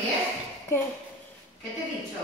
¿Qué? ¿Qué te he dicho?